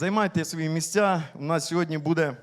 Займайте свої місця. У нас сьогодні буде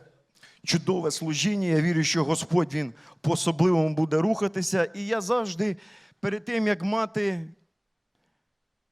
чудове служіння. Я вірю, що Господь Він по-особливому буде рухатися. І я завжди, перед тим, як мати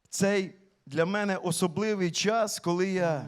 цей для мене особливий час, коли я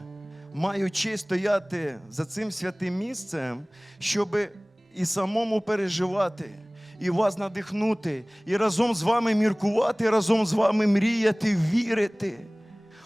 маю честь стояти за цим святим місцем, щоб і самому переживати, і вас надихнути, і разом з вами міркувати, разом з вами мріяти, вірити,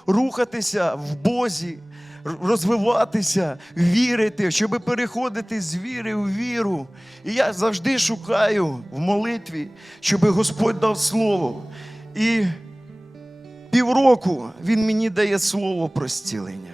рухатися в Бозі, розвиватися, вірити, щоб переходити з віри в віру. І я завжди шукаю в молитві, щоб Господь дав слово. І півроку він мені дає слово про зцілення.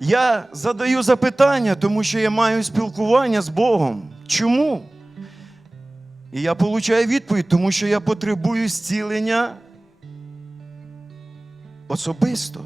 Я задаю запитання, тому що я маю спілкування з Богом. Чому? І я получаю відповідь, тому що я потребую зцілення особисто.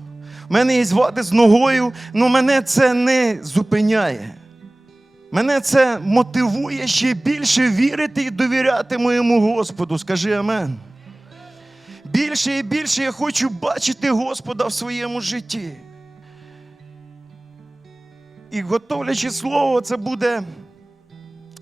У мене є вади з ногою, але мене це не зупиняє. Мене це мотивує ще більше вірити і довіряти моєму Господу. Скажи амен. Більше і більше я хочу бачити Господа в своєму житті. І готовлячи слово, це буде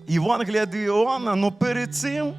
Євангелія від Іоанна, але перед цим,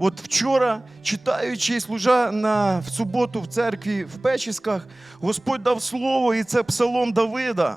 от вчора, читаючи служа на, в суботу в церкві в Печісках, Господь дав слово, і це псалом Давида.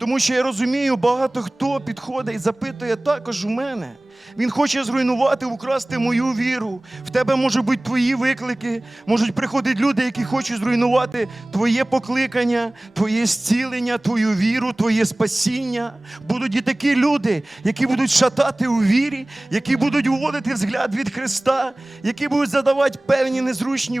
Тому що я розумію, багато хто підходить і запитує також у мене. Він хоче зруйнувати, украсти мою віру. В тебе можуть бути твої виклики, можуть приходити люди, які хочуть зруйнувати твоє покликання, твоє зцілення, твою віру, твоє спасіння. Будуть і такі люди, які будуть шатати у вірі, які будуть уводити взгляд від Христа, які будуть задавати певні незручні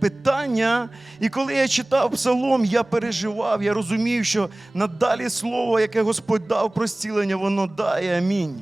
питання. І коли я читав псалом, я переживав, я розумів, що надалі слово, яке Господь дав про зцілення, воно дає. Амінь.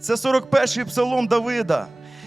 Це 41-й псалом Давида.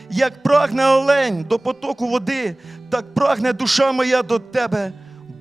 Як прагне олень до потоку води, так прагне душа моя до тебе,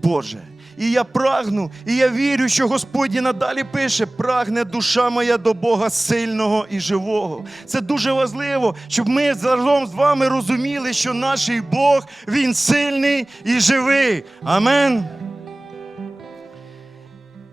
Боже. І я прагну, і я вірю, що Господь і надалі пише: прагне душа моя до Бога сильного і живого. Це дуже важливо, щоб ми разом з вами розуміли, що наш Бог Він сильний і живий. Амен.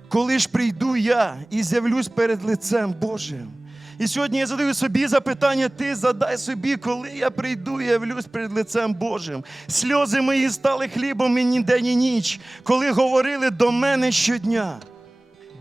Коли ж прийду я і з'явлюсь перед лицем Божим. І сьогодні я задаю собі запитання, ти задай собі, коли я прийду і явлюсь перед лицем Божим. Сльози мої стали хлібом мені день і ніч, коли говорили до мене щодня.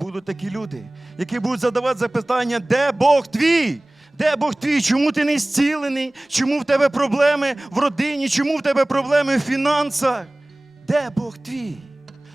Будуть такі люди, які будуть задавати запитання, де Бог твій? Де Бог твій? Чому ти не зцілений? Чому в тебе проблеми в родині? Чому в тебе проблеми в фінансах? Де Бог твій?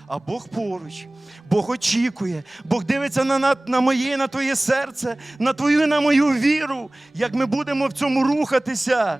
А Бог поруч, Бог очікує, Бог дивиться на, на, на моє, на твоє серце, на твою і на мою віру, як ми будемо в цьому рухатися.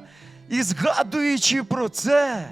І згадуючи про це,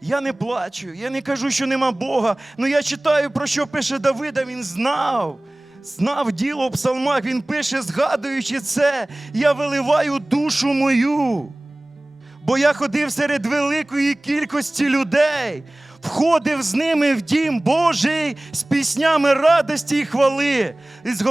я не плачу, я не кажу, що нема Бога. але я читаю, про що пише Давида, він знав. Знав діло в псалмах, він пише, згадуючи це, я виливаю душу мою. Бо я ходив серед великої кількості людей, входив з ними в дім Божий з піснями радості і хвали, і з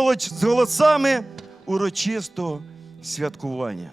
голосами урочистого святкування.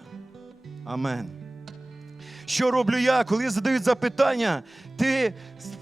Амен. Що роблю я, коли задають запитання, ти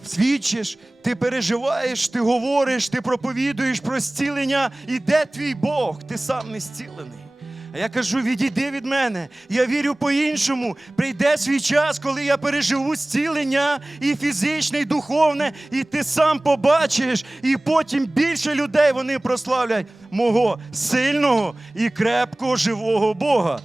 свідчиш, ти переживаєш, ти говориш, ти проповідуєш про зцілення, і де твій Бог? Ти сам не зцілений. А я кажу: відійди від мене. Я вірю по-іншому. Прийде свій час, коли я переживу зцілення і фізичне, і духовне, і ти сам побачиш, і потім більше людей вони прославлять мого сильного і крепкого живого Бога.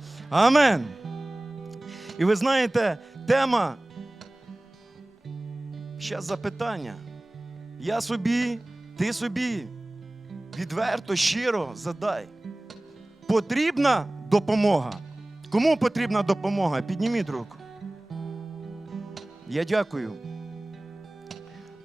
Амен. І ви знаєте, тема. Зараз запитання. Я собі, ти собі відверто, щиро задай. Потрібна допомога. Кому потрібна допомога? Підніміть руку. Я дякую.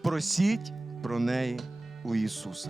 Просіть про неї у Ісуса.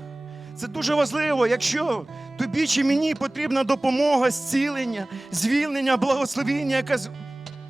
Це дуже важливо, якщо тобі чи мені потрібна допомога, зцілення, звільнення, благословіння, якась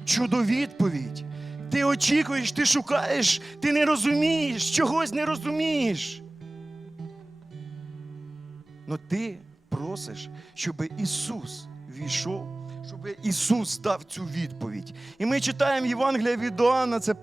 чудовідповідь. Ти очікуєш, ти шукаєш, ти не розумієш, чогось не розумієш. Но ти просиш, щоб Ісус війшов, щоб Ісус дав цю відповідь. І ми читаємо Євангелія від Іоанна, це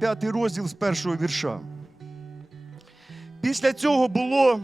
п'ятий розділ з першого вірша. Після цього було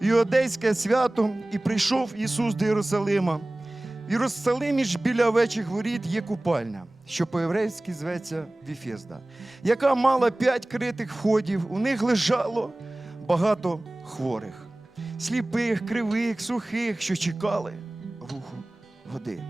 іудейське свято, і прийшов Ісус до Єрусалима. В Єрусалимі ж біля овечих воріт є купальня, що по-єврейськи зветься Віфезда, яка мала п'ять критих входів. У них лежало багато хворих, сліпих, кривих, сухих, що чекали руху води.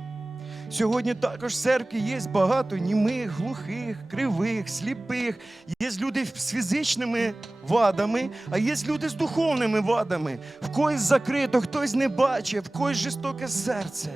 Сьогодні також в церкві є багато німих, глухих, кривих, сліпих. Є люди з фізичними вадами, а є люди з духовними вадами. В когось закрито, хтось не бачить, в когось жорстоке серце,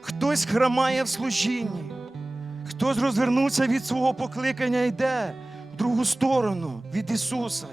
хтось храмає в служінні, хтось розвернувся від свого покликання йде в другу сторону від Ісуса.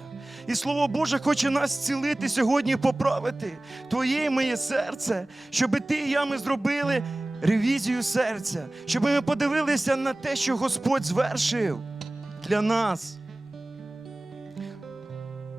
І Слово Боже хоче нас зцілити сьогодні, поправити твоє і моє серце, щоб ти і я ми зробили ревізію серця, щоб ми подивилися на те, що Господь звершив для нас.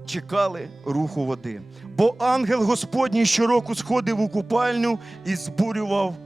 Чекали руху води. Бо ангел Господній щороку сходив у купальню і збурював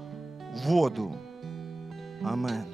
воду. Амен.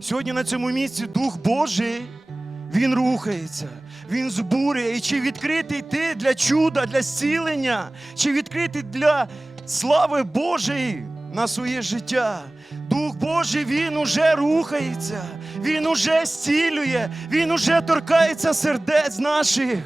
Сьогодні на цьому місці Дух Божий, Він рухається, Він збурює. І чи відкритий ти для чуда, для зцілення, чи відкритий для слави Божої на своє життя. Дух Божий, Він уже рухається, Він уже зцілює, Він уже торкається сердець наших.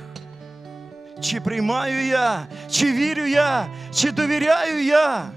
Чи приймаю я, чи вірю я, чи довіряю я?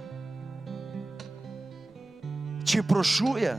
Чи прошу я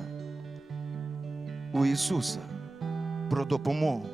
у Ісуса про допомогу?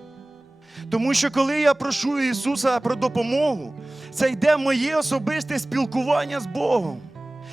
Тому що коли я прошу Ісуса про допомогу, це йде моє особисте спілкування з Богом.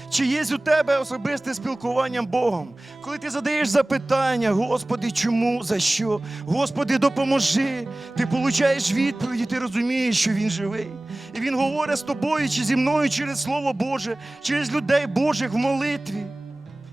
Чи є у тебе особисте спілкування з Богом? Коли ти задаєш запитання, Господи, чому, за що? Господи, допоможи. Ти получаєш відповіді, ти розумієш, що Він живий. І Він говорить з тобою чи зі мною через Слово Боже, через людей Божих в молитві.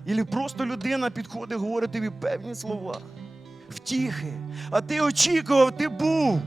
Ілі просто людина підходить, говорить тобі певні слова, втіхи. А ти очікував, ти був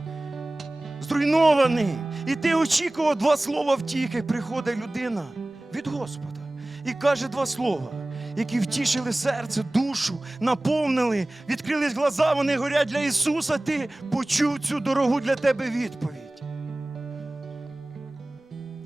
зруйнований. І ти очікував два слова втіхи. Приходить людина від Господа і каже два слова, які втішили серце, душу, наповнили, відкрились глаза, вони горять для Ісуса. Ти почув цю дорогу для тебе відповідь.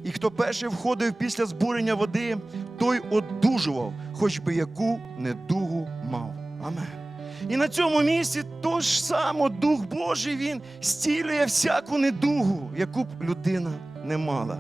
І хто перший входив після збурення води, той одужував, хоч би яку недугу мав. Амен. І на цьому місці то ж само Дух Божий Він стілює всяку недугу, яку б людина не мала.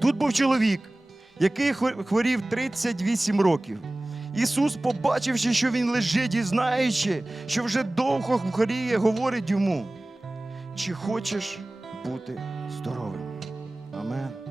Тут був чоловік, який хворів 38 років. Ісус, побачивши, що він лежить і знаючи, що вже довго хворіє, говорить йому: чи хочеш бути здоровим? Амен.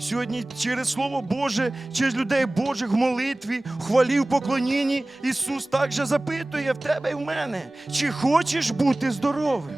Сьогодні через Слово Боже, через людей Божих в молитві, в хвалі, в поклонінні, Ісус також запитує в тебе і в мене, чи хочеш бути здоровим?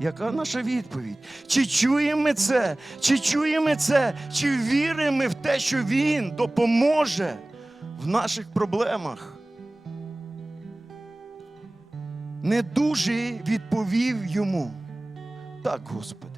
Яка наша відповідь? Чи чуємо ми це? Чи чуємо ми це? Чи віримо ми в те, що Він допоможе в наших проблемах? Недужий відповів йому. Так, Господи.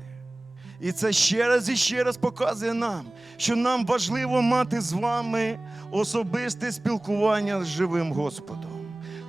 І це ще раз і ще раз показує нам, що нам важливо мати з вами особисте спілкування з живим Господом.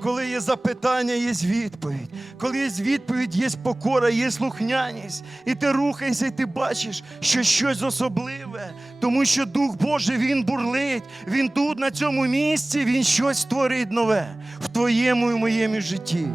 Коли є запитання, є відповідь. Коли є відповідь, є покора, є слухняність. І ти рухаєшся, і ти бачиш, що щось особливе, тому що Дух Божий Він бурлить, Він тут, на цьому місці, Він щось створить нове в твоєму і моєму житті.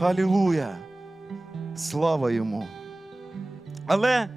Галілуя! Слава йому! Але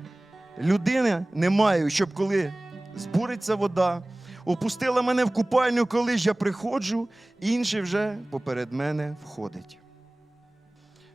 людини немає, щоб коли збуриться вода, опустила мене в купальню, коли ж я приходжу, інший вже поперед мене входить.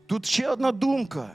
Тут ще одна думка.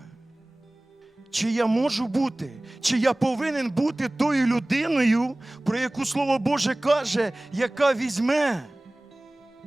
Чи я можу бути, чи я повинен бути тою людиною, про яку Слово Боже каже, яка візьме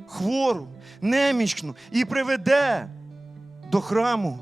хвору, немічну і приведе до храму,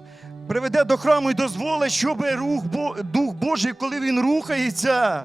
приведе до храму і дозволить, щоб рух Дух Божий, коли він рухається,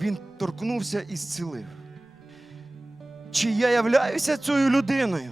він торкнувся і зцілив. Чи я являюся цією людиною?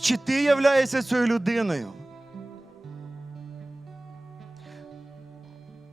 Чи ти являєшся цією людиною?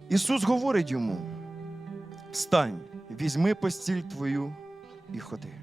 Ісус говорить йому: встань, візьми постіль твою і ходи.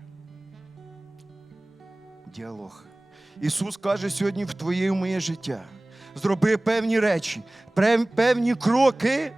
Діалог. Ісус каже сьогодні в твоє і в моє життя. Зроби певні речі, певні кроки,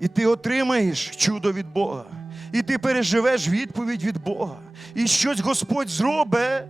і ти отримаєш чудо від Бога. І ти переживеш відповідь від Бога. І щось Господь зробить,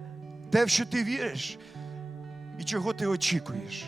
те, в що ти віриш, і чого ти очікуєш.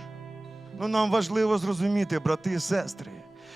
Ну, нам важливо зрозуміти, брати і сестри,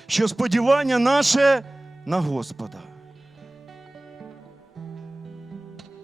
що сподівання наше на Господа.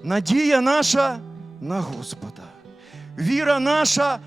Надія наша на Господа. Віра наша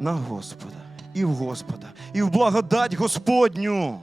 на Господа. І в Господа, і в благодать Господню.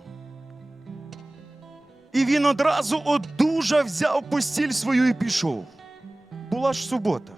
І він одразу одужав, взяв постіль свою і пішов. Була ж субота.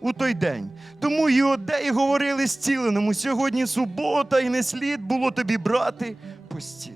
У той день. Тому іудеї говорили зціленому, сьогодні субота, і не слід було тобі брати постіль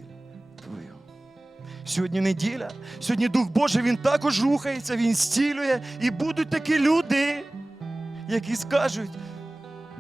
твою. Сьогодні неділя, сьогодні Дух Божий він також рухається, він зцілює. І будуть такі люди, які скажуть: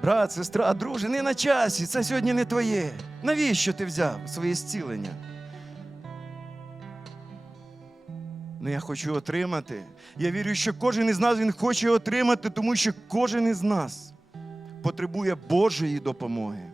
брат, сестра, друже, не на часі, це сьогодні не твоє. Навіщо ти взяв своє зцілення? Ну, я хочу отримати. Я вірю, що кожен із нас він хоче отримати, тому що кожен із нас потребує Божої допомоги.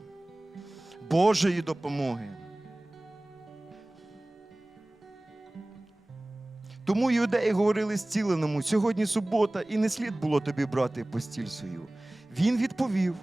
Божої допомоги. Тому юдеї говорили зціленому, сьогодні субота, і не слід було тобі брати постіль свою. Він відповів: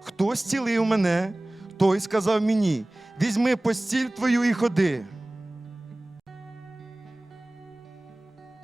хто зцілив мене, той сказав мені: візьми постіль твою і ходи.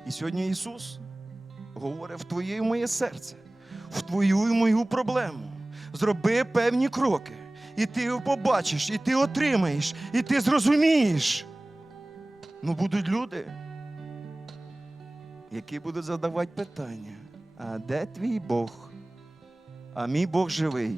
І сьогодні Ісус говорить в твоє і моє серце, в твою і мою проблему. Зроби певні кроки, і ти його побачиш, і ти отримаєш, і ти зрозумієш. Ну, будуть люди, які будуть задавати питання: а де твій Бог? А мій Бог живий.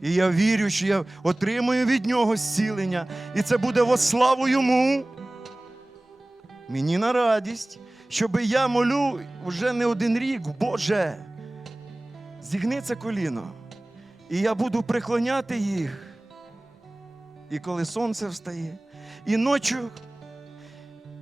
І я вірю, що я отримаю від нього зцілення, і це буде во славу йому. Мені на радість, щоб я молю вже не один рік, Боже, зігни це коліно, і я буду приклоняти їх. І коли сонце встає, і ночі,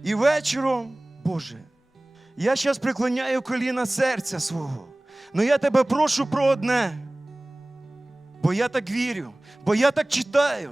і вечором, Боже, я зараз приклоняю коліна серця свого. Ну я тебе прошу про одне, бо я так вірю, бо я так читаю.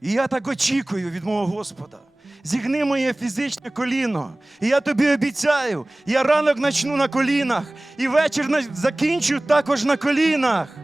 І я так очікую від мого Господа. Зігни моє фізичне коліно. І я тобі обіцяю, я ранок начну на колінах, і вечір закінчу також на колінах,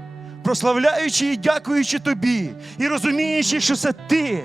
прославляючи і дякуючи тобі, і розуміючи, що це ти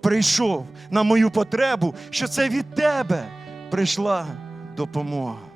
прийшов на мою потребу, що це від тебе прийшла допомога.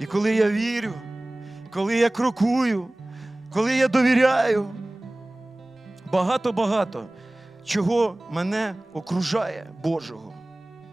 І коли я вірю, коли я крокую, коли я довіряю, багато-багато чого мене окружає Божого,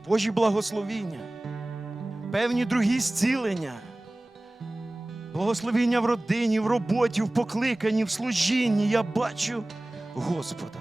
Божі благословіння, певні другі зцілення, благословіння в родині, в роботі, в покликанні, в служінні. Я бачу Господа.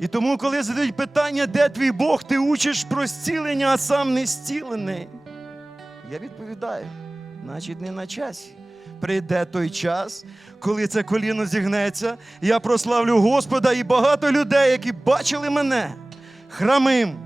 І тому, коли задають питання, де твій Бог, ти учиш про зцілення, а сам не зцілений. Я відповідаю, значить, не на часі. Прийде той час, коли це коліно зігнеться, я прославлю Господа і багато людей, які бачили мене храмим.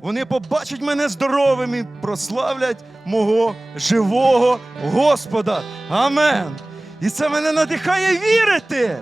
Вони побачать мене здоровим і прославлять мого живого Господа. Амен. І це мене надихає вірити.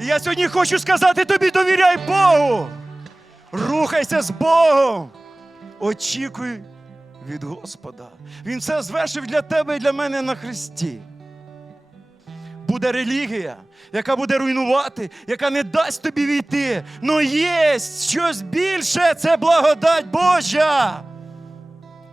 І я сьогодні хочу сказати тобі: довіряй Богу. Рухайся з Богом. Очікуй від Господа. Він все звершив для тебе і для мене на Христі. Буде релігія, яка буде руйнувати, яка не дасть тобі війти. Ну є щось більше, це благодать Божа,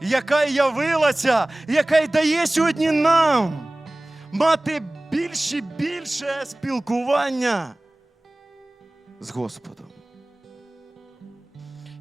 яка й явилася, яка й дає сьогодні нам мати більше і більше спілкування з Господом.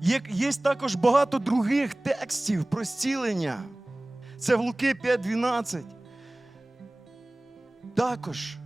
Є, також багато других текстів про зцілення. Це в Луки 5.12. Також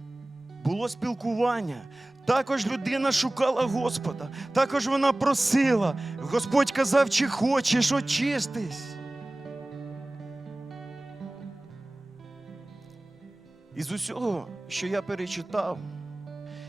було спілкування. Також людина шукала Господа. Також вона просила. Господь казав, чи хочеш очистись. Із усього, що я перечитав,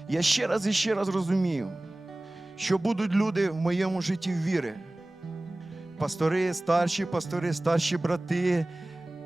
я ще раз і ще раз розумію, що будуть люди в моєму житті віри. Пастори, старші пастори, старші брати,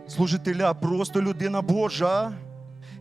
служителя, просто людина Божа,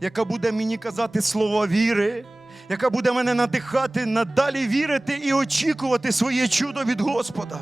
яка буде мені казати слова віри, яка буде мене надихати надалі вірити і очікувати своє чудо від Господа.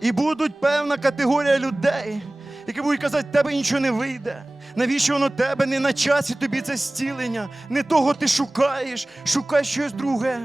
І будуть певна категорія людей, які будуть казати, тебе нічого не вийде. Навіщо воно тебе не на часі тобі це зцілення? Не того ти шукаєш, шукай щось друге.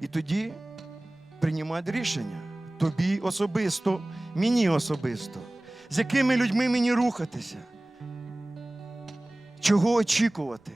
І тоді приймати рішення тобі особисто, мені особисто, з якими людьми мені рухатися, чого очікувати.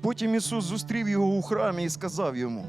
Потім Ісус зустрів його у храмі і сказав йому: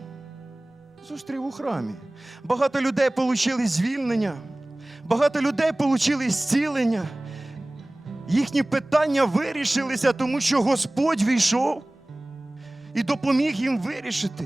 зустрів у храмі. Багато людей отримали звільнення, багато людей отримали зцілення. Їхні питання вирішилися, тому що Господь війшов і допоміг їм вирішити.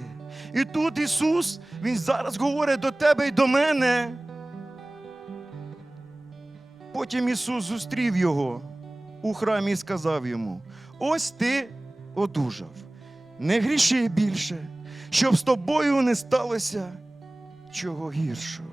І тут Ісус, Він зараз говорить до тебе і до мене. Потім Ісус зустрів його у храмі і сказав йому: ось ти одужав, не гріши більше, щоб з тобою не сталося чого гіршого.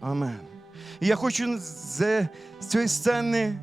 Амен. І я хочу з цієї сцени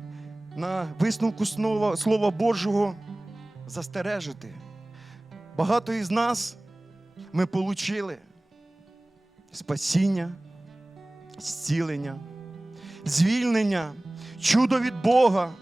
на висновку слова, Слова Божого застережити. Багато із нас ми отримали спасіння, зцілення, звільнення, чудо від Бога.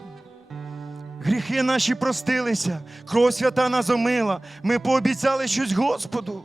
Гріхи наші простилися, кров свята нас омила. Ми пообіцяли щось Господу.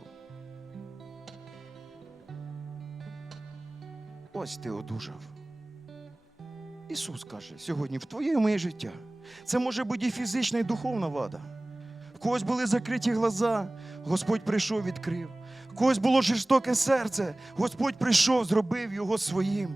Ось ти одужав. Ісус каже сьогодні в твоє і моє життя. Це може бути і фізична, і духовна вада. В когось були закриті глаза, Господь прийшов, відкрив. В когось було жорстоке серце, Господь прийшов, зробив його своїм.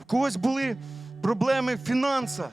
В когось були проблеми в фінансах,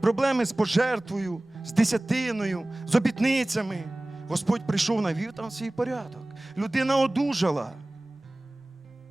проблеми з пожертвою, з десятиною, з обітницями. Господь прийшов, навів там свій порядок. Людина одужала.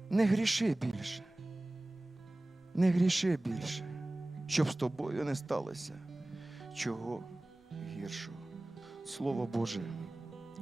Не гріши більше. Не гріши більше, щоб з тобою не сталося чого гіршого. Слово Боже.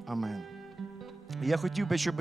Амен. Я хотів би, щоб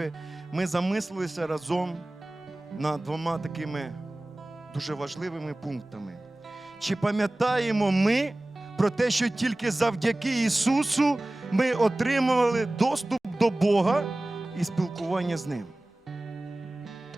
ми замислилися разом над двома такими дуже важливими пунктами. Чи пам'ятаємо ми про те, що тільки завдяки Ісусу ми отримували доступ до Бога і спілкування з Ним?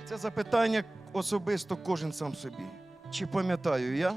Це запитання особисто кожен сам собі. Чи пам'ятаю я,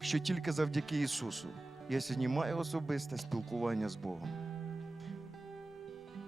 що тільки завдяки Ісусу я сьогодні маю особисте спілкування з Богом?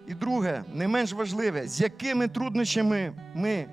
І друге, не менш важливе, з якими труднощами ми.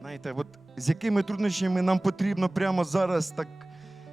Знаєте, от з якими труднощами нам потрібно прямо зараз так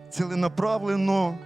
ціленаправлено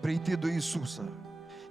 прийти до Ісуса.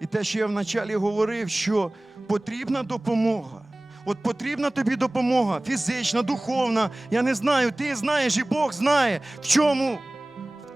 І те, що я вначалі говорив, що потрібна допомога. От потрібна тобі допомога фізична, духовна. Я не знаю, ти знаєш, і Бог знає, в чому,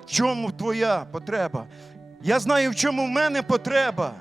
в чому твоя потреба. Я знаю, в чому в мене потреба.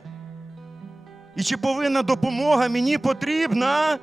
І чи повинна допомога мені потрібна.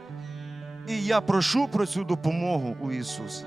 І я прошу про цю допомогу у Ісуса.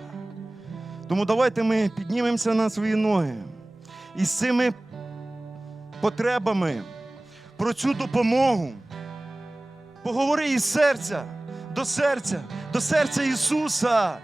Тому давайте ми піднімемося на свої ноги. І з цими потребами про цю допомогу. Поговори із серця до серця, до серця Ісуса,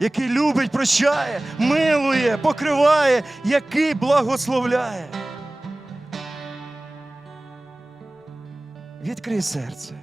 який любить, прощає, милує, покриває, який благословляє. Відкрий серце,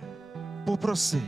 попроси.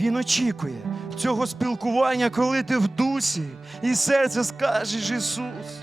Він очікує цього спілкування, коли ти в дусі, і серце скажеш Ісус.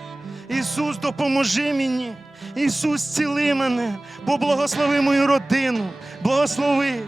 Ісус, допоможи мені. Ісус, ціли мене, поблагослови мою родину, благослови,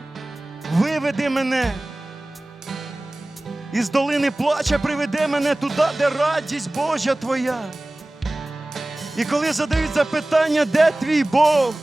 виведи мене. Із долини плача приведе мене туди, де радість Божа Твоя. І коли задають запитання, де твій Бог,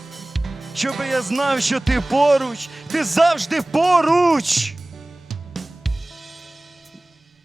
щоб я знав, що ти поруч, ти завжди поруч.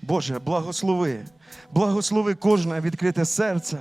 Боже, благослови, благослови кожне відкрите серце,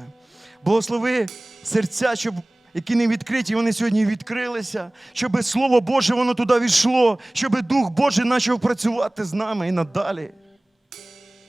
благослови серця, щоб, які не відкриті, вони сьогодні відкрилися, щоб Слово Боже воно туди війшло, щоб Дух Божий почав працювати з нами і надалі.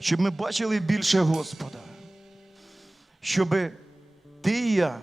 Щоб ми бачили більше Господа. Щоб ти і я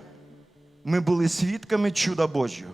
ми були свідками чуда Божого.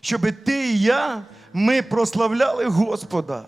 Щоби ти і я, ми прославляли Господа.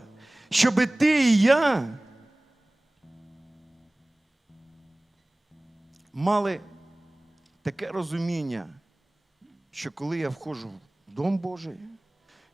Щоби ти і я мали таке розуміння, що коли я входжу в Дом Божий,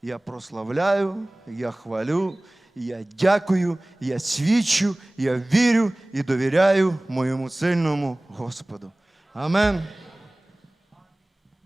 я прославляю, я хвалю, я дякую, я свідчу, я вірю і довіряю моєму сильному Господу. Амен.